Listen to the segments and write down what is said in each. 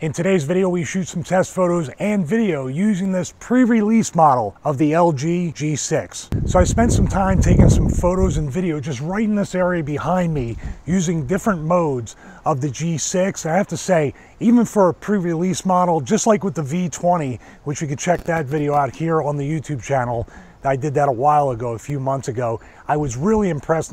In today's video, we shoot some test photos and video using this pre-release model of the LG G6. So I spent some time taking some photos and video just right in this area behind me using different modes of the G6. I have to say, even for a pre-release model, just like with the V20, which you can check that video out here on the YouTube channel, I did that a while ago, a few months ago. I was really impressed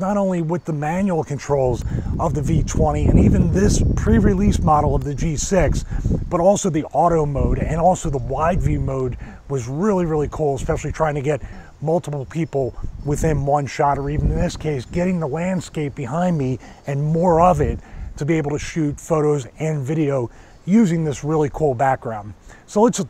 not only with the manual controls of the V20 and even this pre-release model of the G6, but also the auto mode and also the wide view mode was really, really cool, especially trying to get multiple people within one shot, or even in this case, getting the landscape behind me and more of it to be able to shoot photos and video using this really cool background. So let's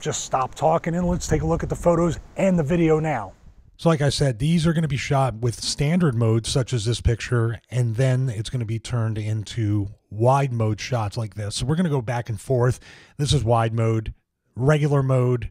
just stop talking and let's take a look at the photos and the video now. So, like I said, these are going to be shot with standard modes, such as this picture, and then it's going to be turned into wide mode shots like this. So, we're going to go back and forth. This is wide mode, regular mode.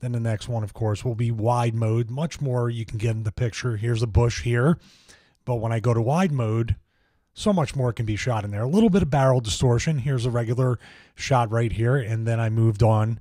Then the next one, of course, will be wide mode. Much more you can get in the picture. Here's a bush here. But when I go to wide mode, so much more can be shot in there. A little bit of barrel distortion. Here's a regular shot right here. And then I moved on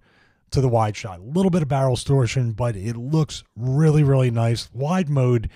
to the wide shot. A little bit of barrel distortion, but it looks really, really nice. Wide mode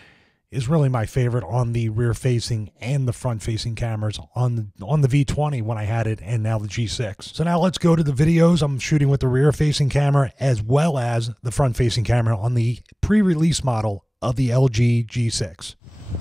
is really my favorite on the rear facing and the front facing cameras on the, on the V20 when I had it and now the G6. So now let's go to the videos. I'm shooting with the rear facing camera as well as the front facing camera on the pre-release model of the LG G6.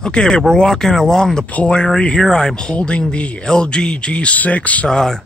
Okay, we're walking along the pool area here. I'm holding the LG G6 uh,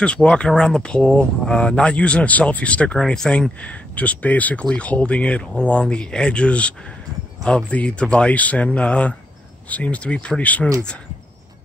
just walking around the pool, uh, not using a selfie stick or anything, just basically holding it along the edges of the device and uh, seems to be pretty smooth.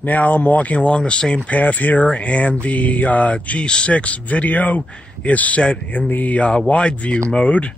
Now I'm walking along the same path here and the uh, G6 video is set in the uh, wide view mode,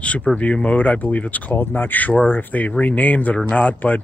super view mode I believe it's called, not sure if they renamed it or not, but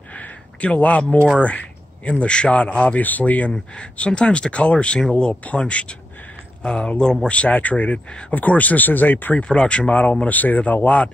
get a lot more in the shot, obviously, and sometimes the colors seem a little punched, uh, a little more saturated. Of course, this is a pre-production model. I'm going to say that a lot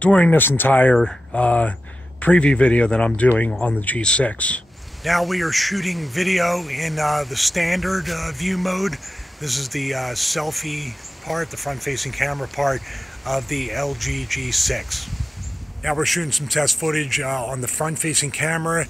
during this entire uh, preview video that I'm doing on the G6. Now we are shooting video in uh, the standard uh, view mode. This is the uh, selfie part, the front-facing camera part of the LG G6. Now we're shooting some test footage uh, on the front-facing camera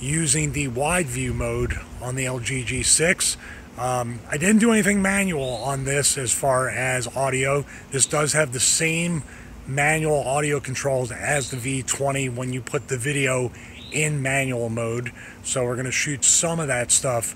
using the wide view mode on the LG G6. Um, I didn't do anything manual on this as far as audio. This does have the same manual audio controls as the V20 when you put the video in manual mode. So we're going to shoot some of that stuff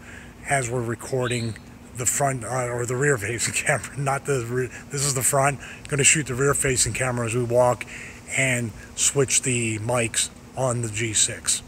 as we're recording the front uh, or the rear facing camera, not the this is the front. Going to shoot the rear facing camera as we walk and switch the mics on the G6.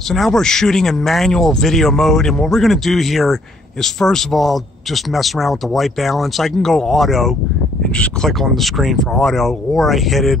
So now we're shooting in manual video mode and what we're going to do here is first of all just mess around with the white balance. I can go auto and just click on the screen for auto or I hit it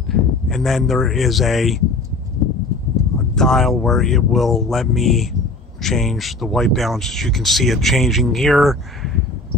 and then there is a, a dial where it will let me change the white balance. As you can see it changing here.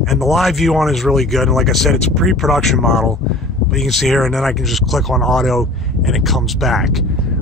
And the live view on is really good and like I said it's a pre-production model but you can see here and then I can just click on auto and it comes back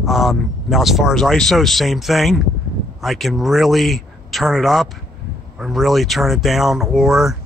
um, now, as far as ISO, same thing. I can really turn it up and really turn it down or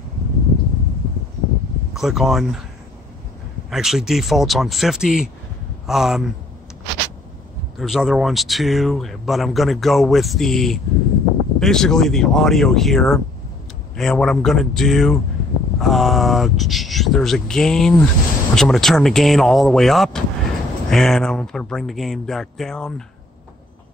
click on actually defaults on 50 um, there's other ones too but I'm gonna go with the basically the audio here. And what I'm gonna do uh, there's a gain which I'm gonna turn the gain all the way up and I'm going to bring the gain back down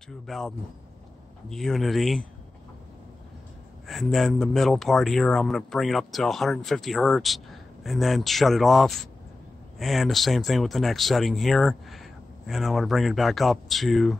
to about unity. And then the middle part here, I'm going to bring it up to 150 hertz and then shut it off. And the same thing with the next setting here. And I want to bring it back up to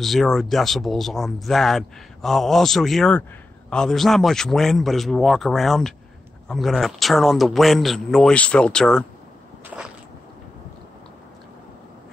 zero decibels on that. Uh, also here, uh, there's not much wind, but as we walk around, I'm going to turn on the wind noise filter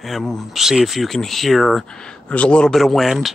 and see if you can hear. There's a little bit of wind,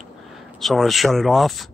so I'm going to shut it off.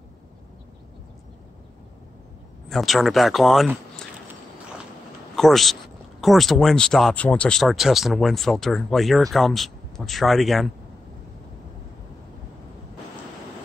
Now turn it back on. Of course, of course, the wind stops once I start testing the wind filter. Well, here it comes. Let's try it again.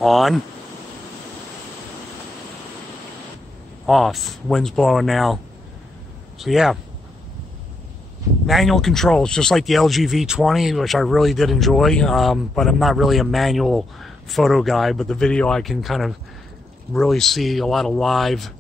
On. Off. Wind's blowing now. So yeah, manual controls, just like the LG V20, which I really did enjoy. Um, but I'm not really a manual photo guy. But the video, I can kind of really see a lot of live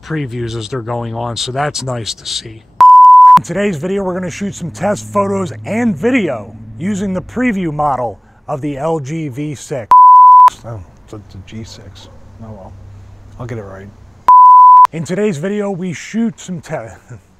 previews as they're going on. So that's nice to see. In today's video, we're going to shoot some test photos and video using the preview model of the LG V6. Oh, it's a, it's a G6. Oh well, I'll get it right. In today's video, we shoot some test.